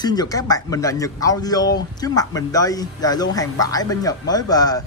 Xin chào các bạn, mình là Nhật Audio. Trước mặt mình đây là lô hàng bãi bên Nhật mới về.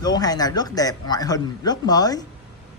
Lô hàng này rất đẹp, ngoại hình rất mới.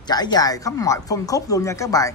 Trải dài khắp mọi phân khúc luôn nha các bạn.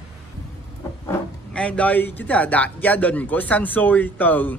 Ngay đây chính là đại gia đình của Sansui từ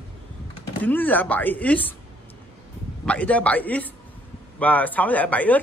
907X 707X và 607X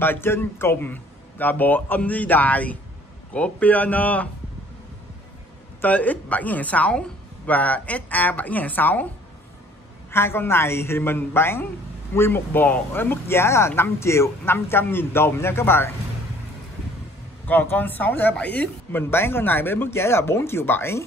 Và trên cùng là bộ âm ly đài của Pioneer TX 7006 và SA 7006 hai con này thì mình bán nguyên một bộ với mức giá là 5 triệu 500 nghìn đồng nha các bạn. Còn con 607X mình bán con này với mức giá là 4 triệu 7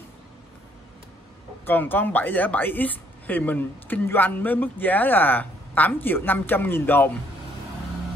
còn con 707X thì mình kinh doanh với mức giá là 8 triệu 500 nghìn đồng.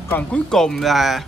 Còn cuối cùng là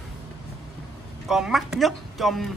con mắc nhất trong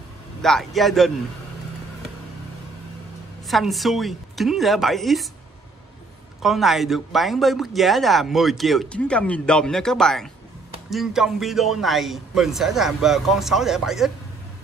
đại gia đình xanh xui 907X Con này được bán với mức giá là 10 triệu 900 nghìn đồng nha các bạn. Nhưng trong video này, mình sẽ làm về con 607X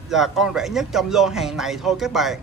là con rẻ nhất trong lô hàng này thôi các bạn.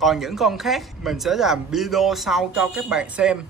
Còn những con khác, mình sẽ làm video sau cho các bạn xem.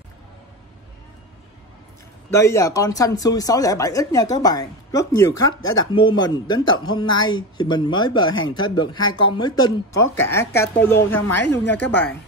Đây là con xanh xui 607X nha các bạn. Rất nhiều khách đã đặt mua mình. Đến tận hôm nay thì mình mới bờ hàng thêm được hai con mới tinh, Có cả Catolo theo máy luôn nha các bạn.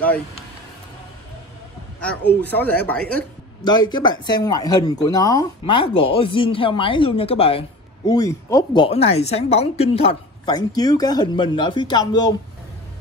Đây. AU 607X Đây các bạn xem ngoại hình của nó. Má gỗ zin theo máy luôn nha các bạn. Ui ốp gỗ này sáng bóng kinh thật. Phản chiếu cái hình mình ở phía trong luôn.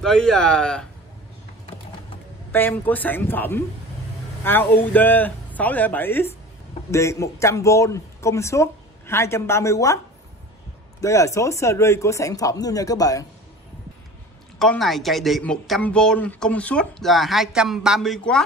Đây là Tem của sản phẩm AUD 607X điện 100V công suất 230W đây là số series của sản phẩm luôn nha các bạn con này chạy điện 100V công suất là 230W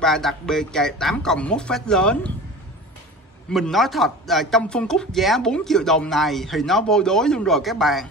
và đặc biệt chạy 8 còng mốt phát lớn. Mình nói thật là trong phân khúc giá 4 triệu đồng này thì nó vô đối luôn rồi các bạn.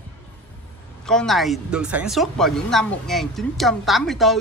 Con này được sản xuất vào những năm 1984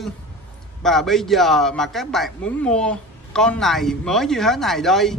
và bây giờ mà các bạn muốn mua con này mới như thế này đây,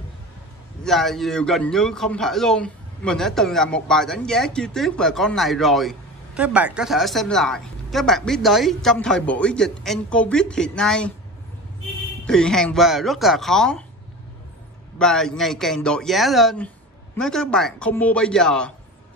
là điều gần như không thể luôn. Mình đã từng làm một bài đánh giá chi tiết về con này rồi. Các bạn có thể xem lại các bạn biết đấy, trong thời buổi dịch Covid hiện nay, thì hàng về rất là khó. Và ngày càng đội giá lên. Nếu các bạn không mua bây giờ,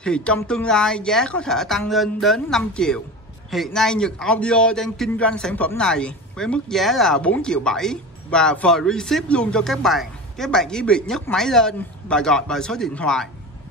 thì trong tương lai giá có thể tăng lên đến 5 triệu. Hiện nay Nhật Audio đang kinh doanh sản phẩm này với mức giá là 4 triệu 7 và free ship luôn cho các bạn. Các bạn chỉ việc nhấc máy lên và gọi vào số điện thoại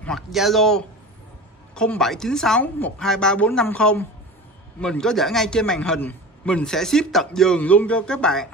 hoặc Zalo 0796 123450 mình có để ngay trên màn hình. Mình sẽ ship tận giường luôn cho các bạn.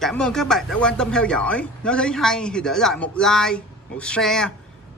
Cảm ơn các bạn đã quan tâm theo dõi. Nếu thấy hay thì để lại một like, một share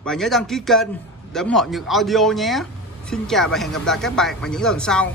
và nhớ đăng ký kênh để ủng hộ những Audio nhé. Xin chào và hẹn gặp lại các bạn vào những lần sau.